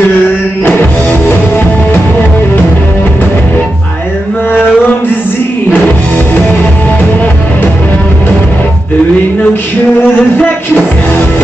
journey. I am my own disease. There ain't no cure that can stop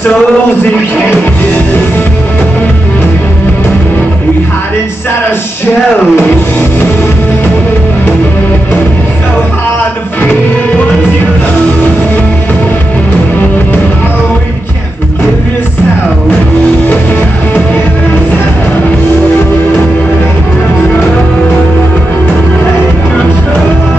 souls in cages We hide inside our shells So hard to feel.